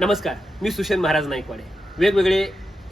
नमस्कार मी सुशेन महाराज नाईकवाडे. वेगवेगळे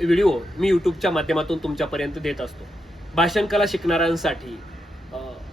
व्हिडिओ मी यूट्यूबच्या माध्यमातून तुमच्यापर्यंत देत असतो. भाषण कला शिकणाऱ्यांसाठी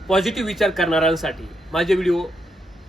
पॉझिटिव्ह विचार करणाऱ्यांसाठी माझे व्हिडिओ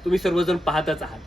तुम्ही सर्वजण पाहतच आहात.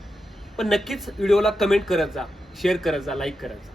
पण नक्कीच व्हिडिओला कमेंट करत जा शेअर करत जा लाईक करत जा.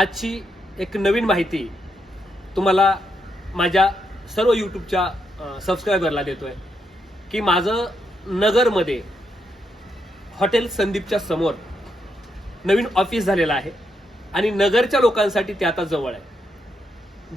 आजची एक नवीन माहिती तुम्हाला माझ्या सर्व यूट्यूबच्या सबस्क्रायबरला देतोय की माझं नगरमध्ये हॉटेल संदीपच्या समोर नवीन ऑफिस झालेलं आहे. आणि नगरच्या लोकांसाठी ते आता जवळ आहे.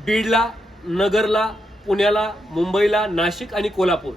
बीडला नगरला पुण्याला मुंबईला नाशिक आणि कोल्हापूर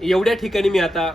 एवढ्या ठिकाणी मी आता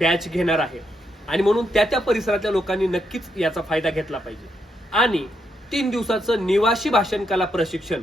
बॅच घेणार आहे. आणि म्हणून त्या त्या परिसरातल्या लोकांनी नक्कीच याचा फायदा घेतला पाहिजे. आणि तीन दिवसाचं निवासी भाषण कला प्रशिक्षण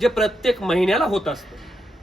जे प्रत्येक महिन्याला होत असतं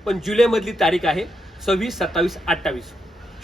पण जुलैमधली तारीख आहे सव्वीस सत्तावीस अठ्ठावीस.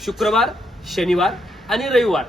शुक्रवार शनिवार आणि रविवार.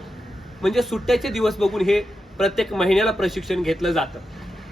म्हणजे सुट्ट्याचे दिवस बघून हे प्रत्येक महिन्याला प्रशिक्षण घेतलं जातं.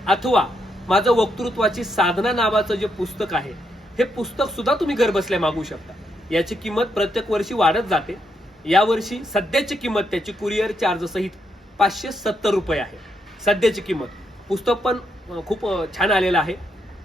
अथवा माझं वक्तृत्वाची साधना नावाचं जे पुस्तक आहे हे पुस्तक सुद्धा तुम्ही घरबसल्या मागू शकता. याची किंमत प्रत्येक वर्षी वाढत जाते. यावर्षी सध्याची किंमत त्याची कुरिअर चार्ज सहित पाचशे सत्तर रुपये आहे. सध्याची किंमत. पुस्तक पण खूप छान आलेलं आहे.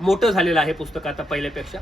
मोठं झालेलं आहे पुस्तक आता पहिल्यापेक्षा.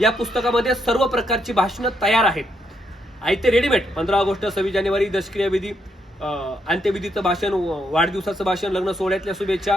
या पुस्तकामध्ये सर्व प्रकारची भाषणं तयार आहेत. आहे ते रेडीमेड पंधरा ऑगस्ट सव्वीस जानेवारी दशक्रिया विधी अंत्यविधीचं भाषण व- वाढदिवसाचं भाषण लग्न सोहळ्यातल्या शुभेच्छा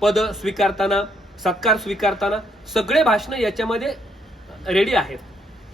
पद स्वीकारताना सत्कार स्वीकारताना सगळे भाषणं याच्यामध्ये रेडी आहेत.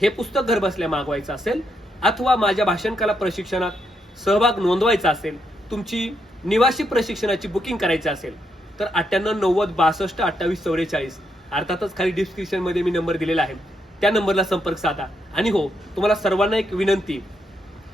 हे पुस्तक घर बसल्या मागवायचं असेल अथवा माझ्या भाषणकला प्रशिक्षणात सहभाग नोंदवायचा असेल तुमची निवासी प्रशिक्षणाची बुकिंग करायची असेल तर अठ्ठ्याण्णव नव्वद बासष्ट अठ्ठावीस चौवेचाळीस अर्थातच खाली डिस्क्रिप्शनमध्ये मी नंबर दिलेला आहे. त्या नंबरला संपर्क साधा. आणि हो तुम्हाला सर्वांना एक विनंती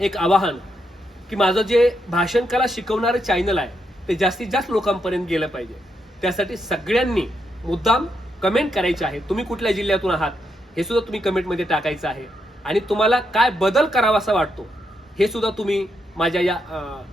एक आवाहन की माझं जे भाषण कला शिकवणारं चॅनल आहे ते जास्तीत जास्त लोकांपर्यंत गेलं पाहिजे. त्यासाठी सगळ्यांनी मुद्दाम कमेंट करायचे आहे तुम्ही कुठल्या जिल्ह्यातून आहात हे सुद्धा तुम्ही कमेंटमध्ये टाकायचं आहे. आणि तुम्हाला काय बदल करावासा वाटतो हे सुद्धा तुम्ही माझ्या या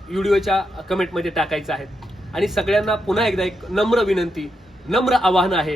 व्हिडिओच्या कमेंटमध्ये टाकायचं आहे. आणि सगळ्यांना पुन्हा एकदा एक नम्र विनंती नम्र आवाहन आहे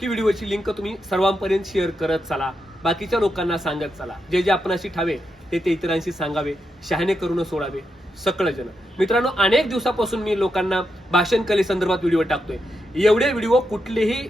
की व्हिडिओची लिंक तुम्ही सर्वांपर्यंत शेअर करत चला. बाकीच्या लोकांना सांगत चला. जे जे आपणाशी ठावे ते ते इतरांशी सांगावे शहाणे करून सोडावे. सकळ जण मित्रांनो अनेक दिवसापासून मी लोकांना भाषण कले संदर्भात व्हिडिओ टाकतोय. एवढे व्हिडिओ कुठलेही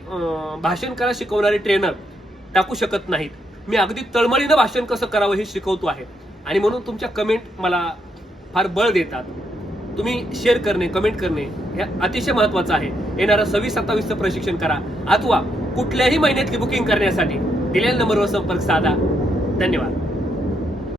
भाषण कला शिकवणारे ट्रेनर टाकू शकत नाहीत. मी अगदी तळमळीनं भाषण कसं करावं हे शिकवतो आहे. आणि म्हणून तुमच्या कमेंट मला फार बळ देतात. तुम्ही शेअर करणे कमेंट करणे हे अतिशय महत्वाचं आहे. येणारं सव्वीस सत्तावीसचं प्रशिक्षण करा. अथवा कुठल्याही महिन्यातली बुकिंग करण्यासाठी दिलेल्या नंबरवर संपर्क साधा. धन्यवाद.